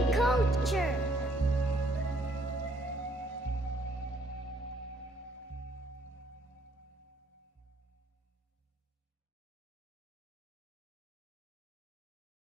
culture.